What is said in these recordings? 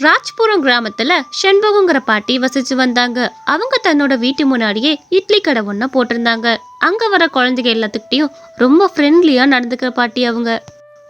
ராஜ்புரம் கிராமத்துல செண்பகங்கிற பாட்டி வசிச்சு வந்தாங்க. அவங்க தன்னோட வீட்டு முன்னாடியே இட்லி கடை ஒன்று போட்டிருந்தாங்க. அங்க வர குழந்தைங்க எல்லாத்துக்கிட்டையும் ரொம்ப ஃப்ரெண்ட்லியா நடந்துக்கிற பாட்டி அவங்க.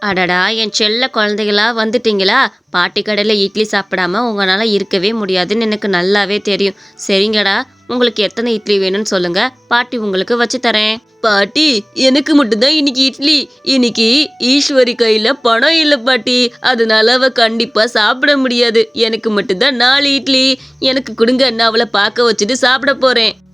அடடா என் செல்ல குழந்தைகளா வந்துட்டீங்களா? பாட்டி கடையில் இட்லி சாப்பிடாம உங்களால இருக்கவே முடியாதுன்னு எனக்கு நல்லாவே தெரியும். சரிங்கடா உங்களுக்கு எத்தனை இட்லி வேணும்னு சொல்லுங்க. பாட்டி உங்களுக்கு வச்சு தரேன். பாட்டி எனக்கு மட்டும்தான் இன்னைக்கு இட்லி. இன்னைக்கு ஈஸ்வரி கையில பணம் இல்லை பாட்டி. அதனால அவ கண்டிப்பா சாப்பிட முடியாது. எனக்கு மட்டும்தான் நாலு இட்லி. எனக்கு கொடுங்க நான் அவளை பார்க்க வச்சுட்டு சாப்பிட போறேன்.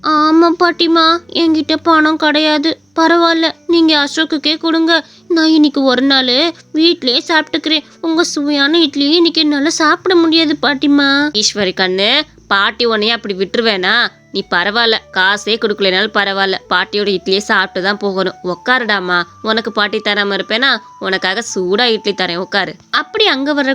ஆமா பாட்டிமா என்கிட்ட பணம் கிடையாது. பரவாயில்ல நீங்க அசோக்குக்கே கொடுங்க. நான் இன்னைக்கு ஒரு நாள் வீட்லயே சாப்பிட்டுக்கிறேன். உங்க சுவையான இட்லியை இன்னைக்கு என்னால சாப்பிட முடியாது பாட்டிமா ஈஸ்வரி கண்ணு பாட்டி உன்னைய அப்படி விட்டுருவேனா? நீ பரவாயில்ல காசே கொடுக்கலனாலும் பரவாயில்ல. பாட்டியோட இட்லியே சாப்பிட்டு தான் போகணும். உக்காருடாமா உனக்கு பாட்டி தராம இருப்பேனா? உனக்காக சூடா இட்லி தரேன் உட்காரு அப்படி அங்க வர்ற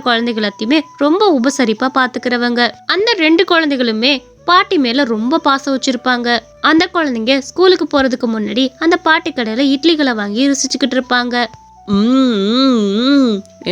குழந்தைகள் எல்லாத்தையுமே ரொம்ப உபசரிப்பா பாத்துக்கிறவங்க. அந்த ரெண்டு குழந்தைகளுமே பாட்டி மேல ரொம்ப பாசம் வச்சிருப்பாங்க. அந்த குழந்தைங்க ஸ்கூலுக்கு போறதுக்கு முன்னாடி அந்த பாட்டி கடையில இட்லிகளை வாங்கி ருசிச்சுக்கிட்டு இருப்பாங்க.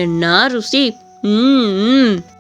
என்ன ருசி.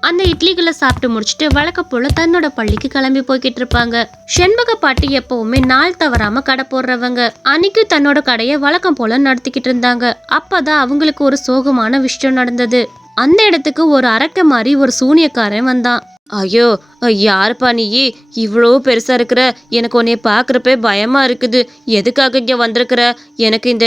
அந்த இட்லிகளை சாப்பிட்டு முடிச்சுட்டு வழக்க போல தன்னோட பள்ளிக்கு கிளம்பி போய்கிட்டு இருப்பாங்க. செண்பக பாட்டி எப்பவுமே நாள் தவறாம கடை போடுறவங்க. அன்னைக்கு தன்னோட கடையை வழக்கம் போல நடத்திக்கிட்டு இருந்தாங்க. அப்பதான் அவங்களுக்கு ஒரு சோகமான விஷயம் நடந்தது. அந்த இடத்துக்கு ஒரு அரக்க மாதிரி ஒரு சூனியக்காரன் வந்தான். ஐயோ யாருப்பா நீ இவ்வளோ பெருசா இருக்கிற எனக்கு உன்னைய பார்க்குறப்ப பயமா இருக்குது. எதுக்காக இங்க வந்திருக்கிற? எனக்கு இந்த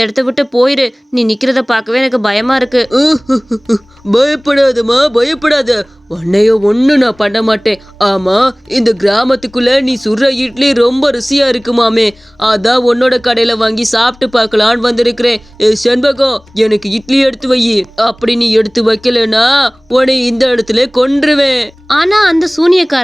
இடத்த விட்டு போயிரு. நீ நிக்கிறத பார்க்கவே எனக்கு பயமா இருக்கு. பயப்படாதம்மா பயப்படாத. உன்னைய ஒன்றும் நான் பண்ண மாட்டேன். ஆமா இந்த கிராமத்துக்குள்ள நீ சுடுற இட்லி ரொம்ப ருசியா இருக்குமாமே அதான் உன்னோட கடையில வாங்கி சாப்பிட்டு பார்க்கலான்னு வந்திருக்கிறேன். ஏ செண்பகம் எனக்கு இட்லி எடுத்து வை. அப்படி நீ எடுத்து வைக்கலனா உன்னை இந்த இடத்துல கொன்றுவேன். ஆனா அந்த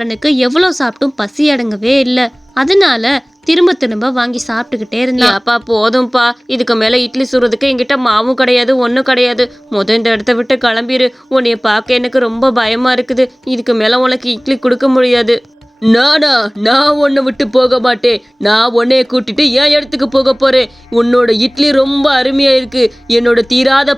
சூனியக்காரனுக்கு எவ்வளோ சாப்பிட்டும் பசி அடங்கவே இல்லை. அதனால திரும்ப திரும்ப வாங்கி சாப்பிட்டுக்கிட்டே இருந்தான். அப்பா போதும்ப்பா இதுக்கு மேல இட்லி சுடுறதுக்கு என்கிட்ட மாவும் கிடையாது ஒன்றும் கிடையாது. முத இந்த இடத்த விட்டு கிளம்பிரு. உன்னைய பார்க்க எனக்கு ரொம்ப பயமா இருக்குது. இதுக்கு மேல உனக்கு இட்லி கொடுக்க முடியாது. நானா நான் உன்னை விட்டு போக மாட்டேன். நான் உன்னைய கூட்டிட்டு என் இடத்துக்கு போக போறேன். உன்னோட இட்லி ரொம்ப அருமையா இருக்கு. என்னோட தீராத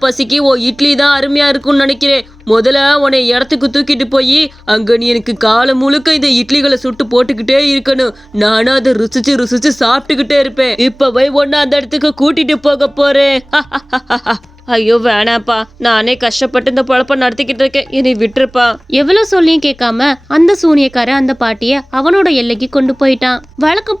பசிக்கு ஓ இட்லி தான் அருமையா இருக்கும்னு நினைக்கிறேன். முதல்ல உன்னை இடத்துக்கு தூக்கிட்டு போய் அங்க நீ எனக்கு காலம் முழுக்க இந்த இட்லிகளை சுட்டு போட்டுக்கிட்டே இருக்கணும். நானும் அதை ருசிச்சு ருசிச்சு சாப்பிட்டுக்கிட்டே இருப்பேன். இப்ப போய் ஒன்னு அந்த இடத்துக்கு கூட்டிட்டு போக போறேன். ஐயோ வேணாப்பா. நானே கஷ்டப்பட்டு இந்த பொழப்ப நடத்திக்கிட்டு இருக்கேன். என்னை விட்டுருப்பா. எவ்வளவு சொல்லியும் கேட்காம அந்த சூனியக்காரன் அந்த பாட்டிய அவனோட எல்லைக்கு கொண்டு போயிட்டான். வழக்கம்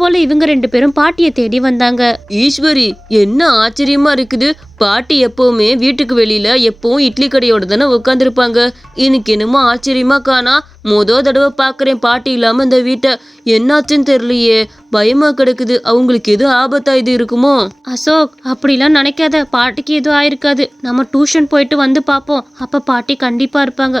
போல இவங்க ரெண்டு பேரும் பாட்டிய தேடி வந்தாங்க. ஈஸ்வரி என்ன ஆச்சரியமா இருக்குது? பாட்டி எப்பவுமே வீட்டுக்கு வெளியில எப்பவும் இட்லி கடையோட தானே உட்காந்துருப்பாங்க இன்னைக்கு என்னமோ ஆச்சரியமா காணா மொதல் தடவை பார்க்குறேன் பாட்டி இல்லாம இந்த வீட்டை. என்னாச்சுன்னு தெரியலையே பயமா கிடக்குது. அவங்களுக்கு எதுவும் ஆபத்தா இது இருக்குமோ? அசோக் அப்படிலாம் நினைக்காத. பாட்டிக்கு எதுவும் ஆயிருக்காது. நம்ம டியூஷன் போயிட்டு வந்து பார்ப்போம். அப்ப பாட்டி கண்டிப்பா இருப்பாங்க.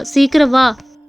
சீக்கிரம் வா.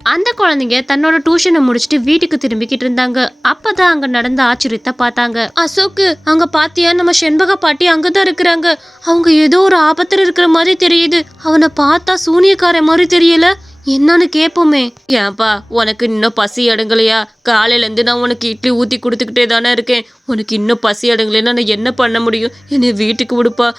அந்த குழந்தைங்க தன்னோட டியூஷனை முடிச்சுட்டு வீட்டுக்கு திரும்பிக்கிட்டு இருந்தாங்க. அப்பதான் அங்க நடந்த ஆச்சரியத்தை பார்த்தாங்க. அசோக்கு அங்க பாத்தியா? நம்ம செண்பக பாட்டி அங்கதான் இருக்கிறாங்க. அவங்க ஏதோ ஒரு ஆபத்துல இருக்கிற மாதிரி தெரியுது. அவனை பார்த்தா சூனியக்காரன் மாதிரி தெரியல. என்னன்னு கேட்போமே ஏன்பா உனக்கு இன்னும் பசி அடங்கலையா காலையில இருந்து நான் உனக்கு இட்லி ஊத்தி கொடுத்துக்கிட்டே தானே இருக்கேன். உனக்கு இன்னும் பசி அடங்கலைன்னா நான் என்ன பண்ண முடியும்? என்னை வீட்டுக்கு விடுப்பா.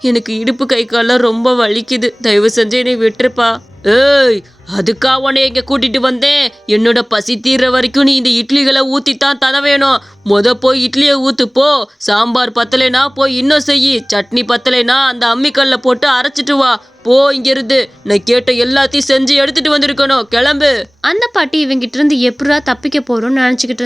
எனக்கு இடுப்பு கை காலெல்லாம் ரொம்ப வலிக்குது. தயவு செஞ்சு என்னை விட்டுருப்பா. ஏய் அதுக்கா உன்னை இங்க கூட்டிட்டு வந்தேன். என்னோட பசி தீர்ற வரைக்கும் நீ இந்த இட்லிகளை ஊத்தித்தான் தர வேணும். மொத போய் இட்லியை ஊத்து போ. சாம்பார் பத்தலைனா போய் இன்னும் செய் சட்னி பத்தலைனா அந்த அம்மிக்கல்ல போட்டு அரைச்சிட்டு வா. போ இங்கிருந்து. நான் கேட்ட எல்லாத்தையும் செஞ்சு எடுத்துட்டு வந்திருக்கணும். கிளம்பு. அந்த பாட்டி இவங்கிட்ட இருந்து எப்படா தப்பிக்க போறோம்னு நினைச்சுக்கிட்டு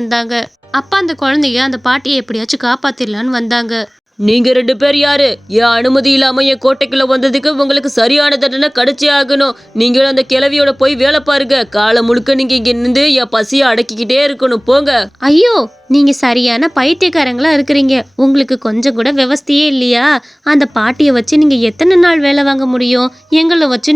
இருந்தாங்க. அப்பா அந்த குழந்தைங்க அந்த பாட்டியை எப்படியாச்சும் காப்பாத்திடலான்னு வந்தாங்க. நீங்க ரெண்டு பேர் யாரு? என் அனுமதி இல்லாம என் கோட்டைக்குள்ள வந்ததுக்கு உங்களுக்கு சரியான தண்டனை கிடைச்சே ஆகணும். நீங்களும் அந்த கிழவியோட போய் வேலை பாருங்க. காலை முழுக்க நீங்க இங்க நின்று என் பசியை அடக்கிக்கிட்டே இருக்கணும். போங்க. ஐயோ நீங்கள் சரியான பைத்தியக்காரங்களாக இருக்கிறீங்க. உங்களுக்கு கொஞ்சம் கூட விவஸ்தையே இல்லையா? அந்த பாட்டியை வச்சு நீங்கள் எத்தனை நாள் வேலை வாங்க முடியும்? எங்களை வச்சு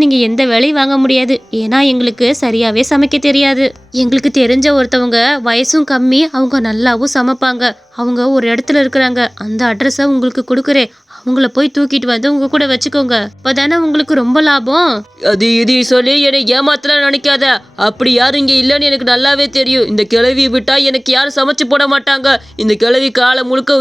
நீங்கள் எந்த வேலையும் வாங்க முடியாது. ஏன்னா எங்களுக்கு சரியாகவே சமைக்க தெரியாது. எங்களுக்கு தெரிஞ்ச ஒருத்தவங்க வயசும் கம்மி அவங்க நல்லாவும் சமைப்பாங்க. அவங்க ஒரு இடத்துல இருக்கிறாங்க. அந்த அட்ரஸை உங்களுக்கு கொடுக்குறேன். அவங்கள போய் தூக்கிட்டு வந்து உங்க கூட வச்சுக்கோங்க. அப்பதானே உங்களுக்கு ரொம்ப லாபம்? அது இது சொல்லி என்னை ஏமாத்தலாம் நினைக்காத. அப்படி யாரும் இங்க இல்லைன்னு எனக்கு நல்லாவே தெரியும். இந்த கிழவி விட்டா எனக்கு யாரும் சமைச்சு போட மாட்டாங்க. இந்த கிழவி காலம் முழுக்க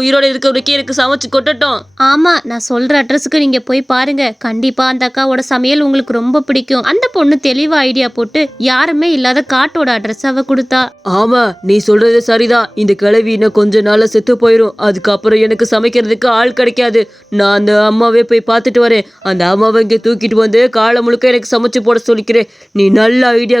உயிரோட இருக்க வரைக்கும் எனக்கு சமைச்சு கொட்டட்டும். ஆமா நான் சொல்ற அட்ரஸுக்கு நீங்க போய் பாருங்க. கண்டிப்பா அந்த அக்காவோட சமையல் உங்களுக்கு ரொம்ப பிடிக்கும். அந்த பொண்ணு தெளிவா ஐடியா போட்டு யாருமே இல்லாத காட்டோட அட்ரஸ் அவ கொடுத்தா. ஆமா நீ சொல்றது சரிதான். இந்த கிழவி இன்னும் கொஞ்ச நாள்ல செத்து போயிடும் அதுக்கப்புறம் எனக்கு சமைக்கிறதுக்கு ஆள் கிடைக்காது. நான் அந்த அம்மாவே போய் பார்த்துட்டு வரேன். அந்த அம்மாவை இங்கே தூக்கிட்டு வந்து காலை முழுக்க எனக்கு சமைச்சு போட சொல்லிக்கிறேன். நீ நல்ல ஐடியா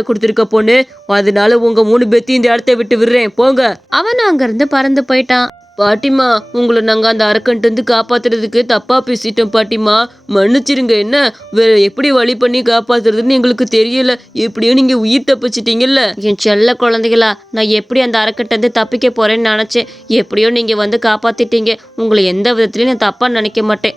கொடுத்துருக்க பொண்ணு. அதனால உங்க மூணு பேத்தி இந்த இடத்த விட்டு விடுறேன். போங்க. அவனும் அங்கிருந்து பறந்து போயிட்டான். பாட்டிமா உங்களை நாங்கள் அந்த அரக்கன்ட்டு காப்பாத்துறதுக்கு தப்பா பேசிட்டோம் பாட்டிமா. மன்னிச்சிருங்க என்ன? வேற எப்படி வழி பண்ணி காப்பாத்துறதுன்னு எங்களுக்கு தெரியல. எப்படியோ நீங்க உயிர் தப்பிச்சிட்டீங்கல்ல? என் செல்ல குழந்தைகளா நான் எப்படி அந்த அறக்கட்டந்து தப்பிக்க போறேன்னு நினைச்சேன்? எப்படியோ நீங்க வந்து காப்பாத்திட்டீங்க. உங்களை எந்த விதத்துலயும் நான் தப்பா நினைக்க மாட்டேன்.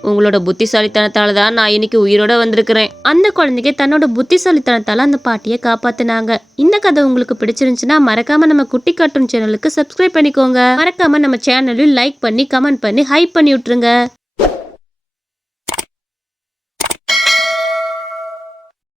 உங்களோட புத்திசாலித்தனத்தால தான் நான் இன்னைக்கு உயிரோட வந்திருக்கிறேன். அந்த குழந்தைங்க தன்னோட புத்திசாலித்தனத்தால அந்த பாட்டியை காப்பாத்தினாங்க. இந்த கதை உங்களுக்கு பிடிச்சிருந்துச்சுன்னா மறக்காம நம்ம குட்டி கார்ட்டூன் சேனலுக்கு சப்ஸ்கிரைப் பண்ணிக்கோங்க. மறக்காம நம்ம சேனல் சேனலையும் லைக் பண்ணி கமெண்ட் பண்ணி ஹைப் பண்ணி விட்ருங்க